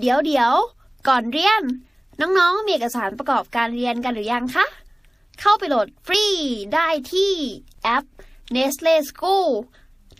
เดี๋ยวเดี๋ยวก่อนเรียน น้องๆ มีเอกสารประกอบการเรียนกันหรือยังคะ เข้าไปโหลดฟรีได้ที่แอป Nestle School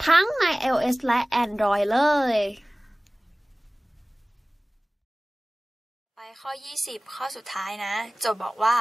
ทั้งใน iOS และ Android เลย ไปข้อ 20 ข้อสุดท้ายนะโจทย์บอกว่า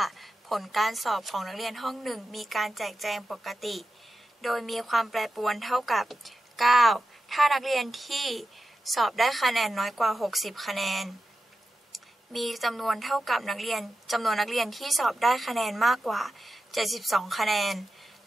ผลการสอบของนักเรียนห้องหนึ่งมีการแจกแจงปกติ โดยมีความแปรปรวนเท่ากับ 9 ถ้านักเรียนที่ สอบได้คะแนนน้อยกว่า 60 คะแนน มีจำนวนเท่ากับนักเรียนจำนวนนักเรียนที่สอบได้คะแนนมากกว่า 72 คะแนน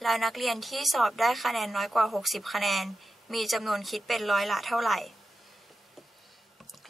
แล้วนักเรียนที่สอบได้คะแนนน้อยกว่า 60 คะแนน มีจำนวนคิดเป็นร้อยละเท่าไหร่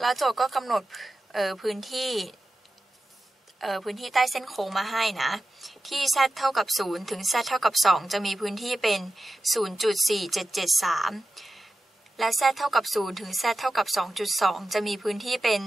แล้วโจทย์ก็กำหนดออพื้นที่พื้นที่ใต้เส้นโค้งมาให้นะ ที่ z เท่ากับ 0 ถึง z เท่ากับ 2 จะมีพื้นที่เป็น 0.4773 และ z เท่ากับ 0 ถึง z เท่ากับ 2.2 จะมีพื้นที่เป็น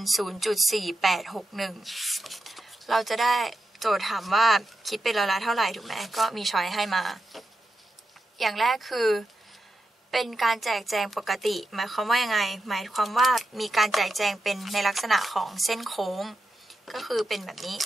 0.4861 เราจะได้โจทย์ถามว่าคิดเป็นร้อยละเท่าไหร่ถูกไหมก็มีช้อยให้มา อย่างแรกคือเป็นการแจกแจงปกติ หมายความว่ายังไง หมายความว่ามีการแจกแจงเป็นในลักษณะของเส้นโค้ง ก็คือเป็นแบบนี้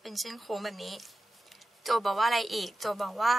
เป็นเส้นโค้งแบบนี้ โจบอกว่าอะไรอีก โจบอกว่า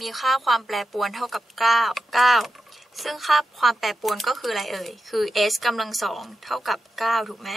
มีค่าความแปรปรวนเท่ากับ 9 9 ซึ่งค่าความแปรปรวนก็คืออะไรเอ่ย คือ s กำลังสองเท่ากับ 9 ถูกไหม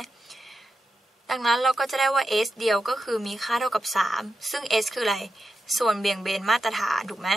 ดังนั้นเราก็จะได้ว่า s เดียวก็คือมีค่าเท่ากับ 3 ซึ่ง s คืออะไร ส่วนเบี่ยงเบนมาตรฐานถูกไหม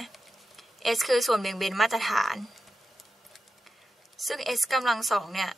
s คือส่วนเบี่ยงเบนมาตรฐาน ซึ่ง s กำลังสองเนี่ย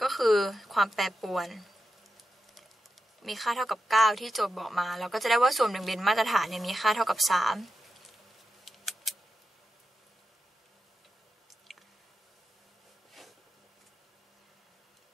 ก็คือความแปรปรวน มีค่าเท่ากับ 9 ที่โจทย์บอกมา เราก็จะได้ว่าส่วนเบี่งเบนมาตรฐานเนี่ยมีค่าเท่ากับ 3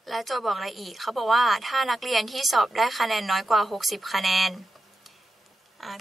และโจทย์บอกอะไรอีก เขาบอกว่าถ้านักเรียนที่สอบได้คะแนนน้อยกว่า 60 คะแนน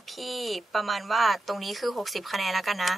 พี่ประมาณว่าตรงนี้คือ 60 คะแนนแล้วกันนะ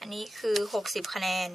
อันนี้คือ 60 คะแนน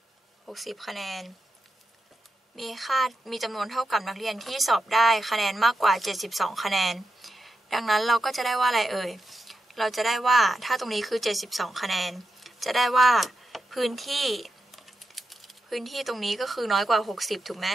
60 คะแนน มีค่ามีจำนวนเท่ากับนักเรียนที่สอบได้คะแนนมากกว่า 72 คะแนน ดังนั้นเราก็จะได้ว่าอะไรเอ่ย เราจะได้ว่าถ้าตรงนี้คือ 72 คะแนน จะได้ว่าพื้นที่ พื้นที่ตรงนี้ก็คือน้อยกว่า 60 ถูกไหม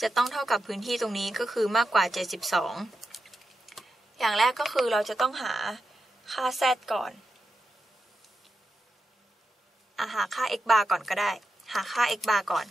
จะต้องเท่ากับพื้นที่ตรงนี้ก็คือมากกว่า 72 อย่างแรกก็คือเราจะต้องหาค่า z ก่อนอาหาค่า x bar ก่อนก็ได้ หาค่า x bar ก่อน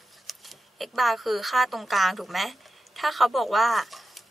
x bar คือค่าตรงกลางถูกไหม ถ้าเขาบอกว่า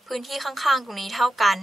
พื้นที่ข้างๆตรงนี้เท่ากัน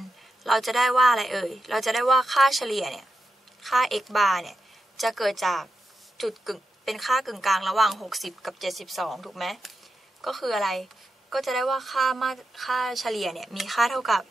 เราจะได้ว่าอะไรเอ่ย เราจะได้ว่าค่าเฉลี่ยเนี่ย ค่า x bar เนี่ย จะเกิดจากจุดกึ่ง เป็นค่ากึ่งกลางระหว่าง 60 กับ 72 ถูกไหม ก็คืออะไร ก็จะได้ว่าค่ามาค่าเฉลี่ยเนี่ยมีค่าเท่ากับ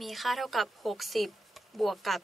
มีค่าเท่ากับ 60 บวกกับ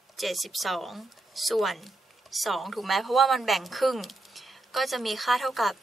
72 ส่วน 2 ถูกไหมเพราะว่ามันแบ่งครึ่ง ก็จะมีค่าเท่ากับ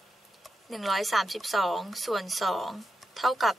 132 ส่วน 2 เท่ากับ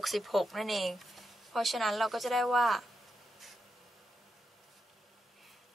66 นั่นเอง เพราะฉะนั้นเราก็จะได้ว่า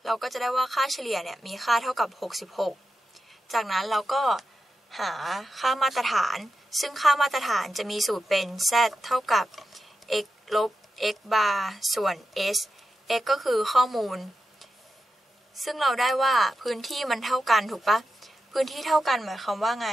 เราก็จะได้ว่าค่าเฉลี่ยเนี่ยมีค่าเท่ากับ 66 จากนั้นเราก็หาค่ามาตรฐาน ซึ่งค่ามาตรฐานจะมีสูตรเป็น z เท่ากับ x ลบ x bar ส่วน s x ก็คือข้อมูล ซึ่งเราได้ว่าพื้นที่มันเท่ากันถูกปะพื้นที่เท่ากันหมายความว่าไง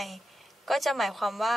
ก็จะหมายความว่า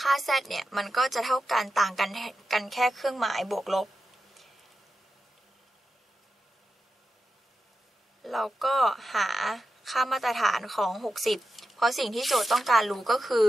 ค่า z เนี่ยมันก็จะเท่ากันต่างกันกันแค่เครื่องหมายบวกลบ เราก็หาค่ามาตรฐานของ 60 เพราะสิ่งที่โจทย์ต้องการรู้ก็คือ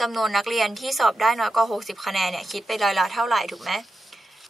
จำนวนนักเรียนที่สอบได้น้อยกว่า 60 คะแนนเนี่ยคิดไปร้อยละเท่าไหร่ถูกไหม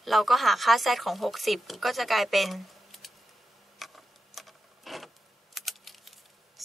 เราก็หาค่า z ของ 60 ก็จะกลายเป็น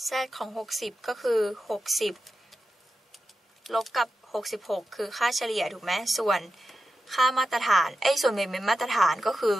z ของ 60 ก็คือ 60 ลบกับ 66 คือค่าเฉลี่ยถูกไหมส่วนค่ามาตรฐานไอ้ส่วนเเป็นมาตรฐานก็คือ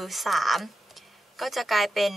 3 ก็จะกลายเป็น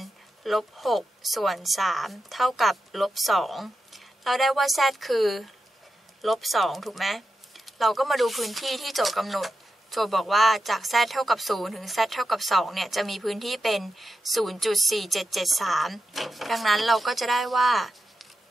ลบ6ส่วน 3 เท่ากับลบ2เราได้ว่า z คือลบ2ถูกไหมเราก็มาดูพื้นที่ที่โจทย์กำหนด โจทย์บอกว่าจาก z เท่ากับ 0 ถึง z เท่ากับ 2 เนี่ย จะมีพื้นที่เป็น 0.4773 ดังนั้นเราก็จะได้ว่า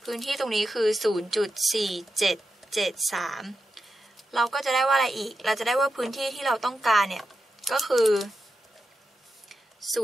พื้นที่ตรงนี้คือ 0.4773 เราก็จะได้ว่าอะไรอีก เราจะได้ว่าพื้นที่ที่เราต้องการเนี่ย ก็คือ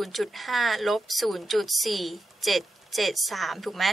0.5ลบ0.4773 ถูกไหม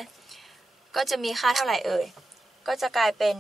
ก็จะมีค่าเท่าไหร่เอ่ย ก็จะกลายเป็น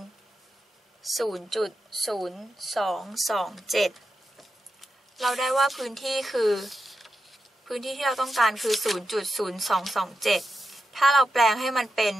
0.0227 เราได้ว่าพื้นที่คือ พื้นที่ที่เราต้องการคือ 0.0227 ถ้าเราแปลงให้มันเป็น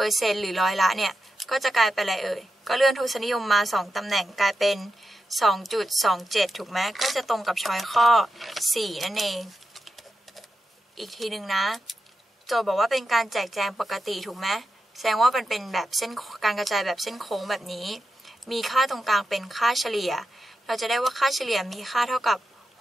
เปอร์เซ็นต์หรือร้อยละเนี่ย ก็จะกลายเป็นอะไรเอ่ย ก็เลื่อนทศนิยมมา 2 ตำแหน่งกลายเป็น 2.27 ถูกไหมก็จะตรงกับช้อยข้อ 4 นั่นเอง อีกทีหนึ่งนะ โจบอกว่าเป็นการแจกแจงปกติถูกไหมแสดงว่ามันเป็นแบบเส้นการกระจายแบบเส้นโค้งแบบนี้ มีค่าตรงกลางเป็นค่าเฉลี่ย เราจะได้ว่าค่าเฉลี่ยมีค่าเท่ากับ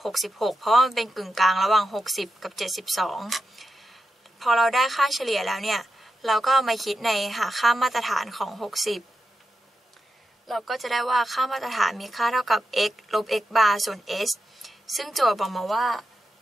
66 เพราะว่ามันเป็นกึ่งกลางระหว่าง 60 กับ 72 พอเราได้ค่าเฉลี่ยแล้วเนี่ย เราก็มาคิดในหาค่ามาตรฐานของ 60 เราก็จะได้ว่าค่ามาตรฐานมีค่าเท่ากับ x ลบ x bar ส่วน s ซึ่งโจทย์บอกมาว่า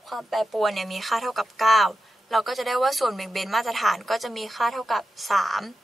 ความแปรปรวนเนี่ยมีค่าเท่ากับ 9 เราก็จะได้ว่าส่วนแบ่งเบนมาตรฐานก็จะมีค่าเท่ากับ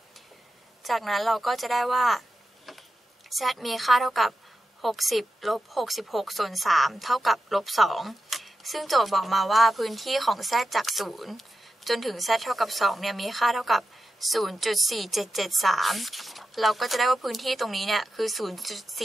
3 จากนั้นเราก็จะได้ว่า z มีค่าเท่ากับ 60 ลบ 66 ส่วน 3 เท่ากับลบ 2 ซึ่งโจทย์บอกมาว่าพื้นที่ของ z จาก 0 จนถึง z เท่ากับ2เนี่ยมีค่าเท่ากับ 0.4773 เราก็จะได้ว่าพื้นที่ตรงนี้เนี่ยคือ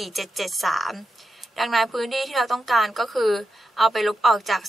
0.4773 ดังนั้นพื้นที่ที่เราต้องการก็คือเอาไปลบออกจาก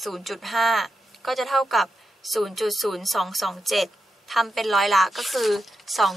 0.5 ก็จะเท่ากับ 0.0227 ทำเป็นร้อยละก็คือ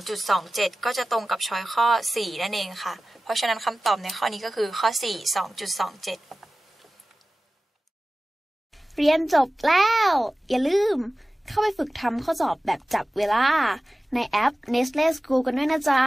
2.27 ก็จะตรงกับช้อยข้อ 4 นั่นเองค่ะ เพราะฉะนั้นคำตอบในข้อนี้ก็คือข้อ 4 2.27 เรียนจบแล้ว อย่าลืม เข้าไปฝึกทำข้อสอบแบบจับเวลา ในแอป Nestle School กันด้วยนะจ๊ะ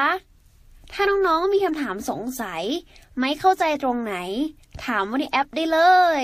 ถ้าน้องๆมีคำถามสงสัย ไม่เข้าใจตรงไหน ถามว่าในแอปได้เลย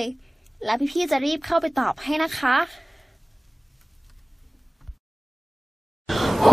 แล้วพี่ๆจะรีบเข้าไปตอบให้นะคะ โห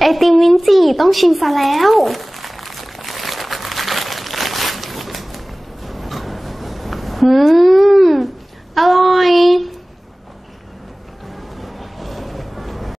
ไอติมวินจีต้องชิมซะแล้ว อืม อร่อย